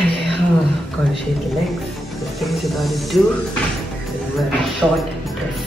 Hi, oh, gotta shave the legs. The things you gotta do is wear a short dress.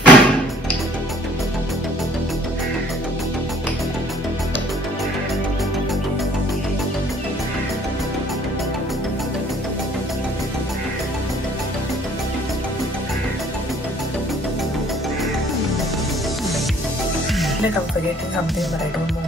like I'm forgetting something, but I don't know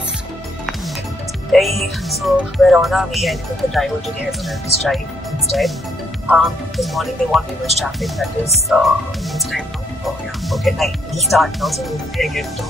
what. Hey, so we're on our way. I think the driver today has to just drive instead. Um, this morning they want me much traffic. That is uh, this time. Oh yeah, okay, night. It'll start now, so I get to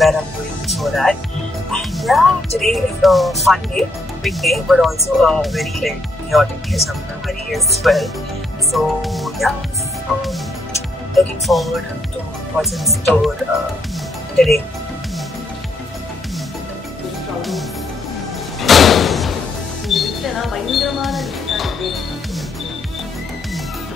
where I'm going before that. And yeah, today is a fun day, big day, but also a very like chaotic day. So I'm very as well. So yeah. Looking forward to what's in store uh, today.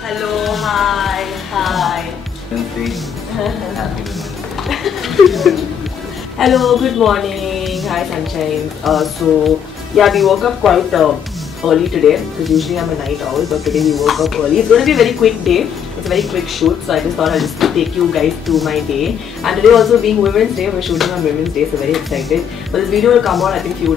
Hello, hi, hi. Hello, good morning. Hi, sunshine. Uh, so, yeah, we woke up quite uh, early today because usually I'm a night owl, but today we woke up early. It's going to be a very quick day. It's a very quick shoot, so I just thought I'll just take you guys through my day. And today also being Women's Day, we're shooting on Women's Day, so very excited. But this video will come out I think few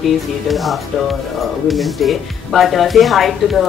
days later after uh, Women's Day. But uh, say hi to the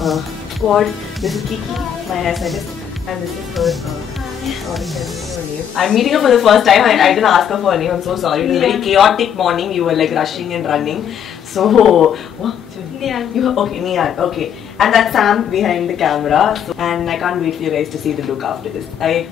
uh, squad. This is Kiki, my hairstylist, and this is her. Sorry, tell me your name. I'm meeting her for the first time. I, I didn't ask her for her name. I'm so sorry. It was a very chaotic morning. You were like rushing and running. So, what? Nian. You okay, Nian, okay. And that's Sam behind the camera. So, and I can't wait for you guys to see the look after this. I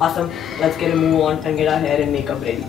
awesome. Let's get a move on and get our hair and makeup ready.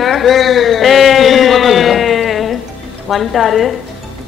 Here. Hey. Vantaru.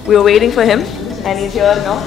We were waiting for him and he's here now.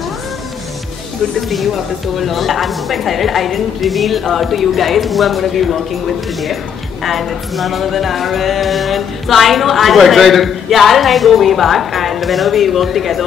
Good to see you after so long. I'm super excited. I didn't reveal uh, to you guys who I'm going to be working with today. And it's none other than Aaron. So I know Aaron. Super and I- excited. yeah, Aaron and I go way back, and whenever we work together,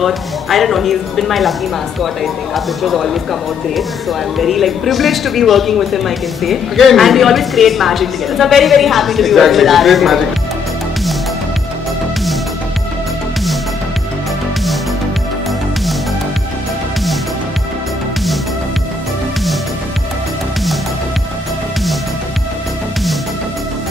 I don't know, he's been my lucky mascot. I think our pictures always come out great. So I'm very like privileged to be working with him. I can say, Again. and we always create magic together. So I'm very very happy to be working with Aaron.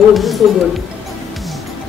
Oh, this is so good.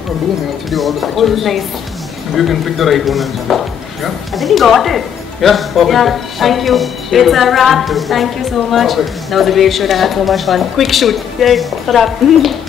Oh, boom, I'll send you all the Oh, this is nice. You can pick the right one and send it. Yeah? I think he got it. Yeah, perfect. Yeah, thank you. See It's a wrap. Thank you. Thank you so much. Perfect. That was a great shoot. I had so much fun. Quick shoot. Yay. It's a wrap.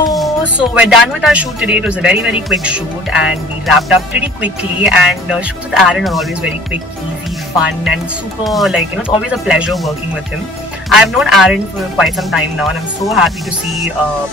Oh, so we're done with our shoot today. It was a very, very quick shoot and we wrapped up pretty quickly. And uh, shoots with Aaron are always very quick, easy, fun, and super like, you know, it's always a pleasure working with him. I've known Aaron for quite some time now and I'm so happy to see uh,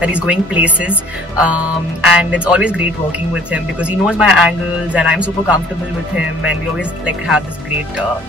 that he's going places. Um, and it's always great working with him because he knows my angles and I'm super comfortable with him and we always like have this great uh,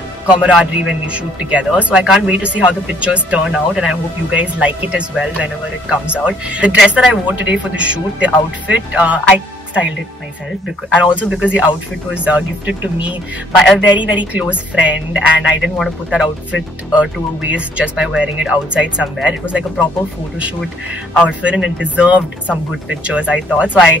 camaraderie when we shoot together. So I can't wait to see how the pictures turn out and I hope you guys like it as well whenever it comes out. The dress that I wore today for the shoot the outfit uh, I styled it myself because, and also because the outfit was uh, gifted to me by a very very close friend and I didn't want to put that outfit uh, to waste just by wearing it outside somewhere. It was like a proper photo shoot outfit and it deserved some good pictures I thought. So I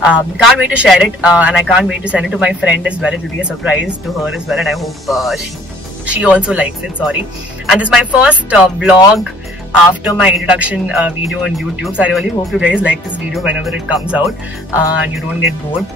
um, can't wait to share it uh, and I can't wait to send it to my friend as well. It will be a surprise to her as well and I hope uh, she she also likes it sorry. And this is my first uh, vlog after my introduction uh, video on YouTube. So I really hope you guys like this video whenever it comes out uh, and you don't get bored.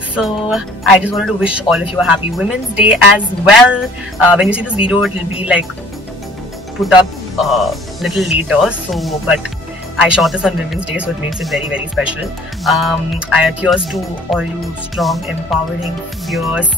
So I just wanted to wish all of you a happy Women's Day as well. Uh, when you see this video, it will be like put up a uh, little later. So, but I shot this on Women's Day, so it makes it very, very special. Um, I cheers to all you strong, empowering, fierce,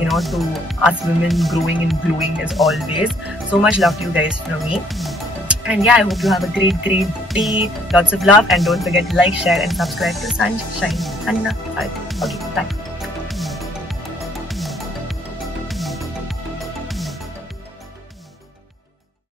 you know, to us women growing and glowing as always. So much love to you guys from me. And yeah, I hope you have a great, great day. Lots of love. And don't forget to like, share, and subscribe to Sunshine Anna. Okay, bye.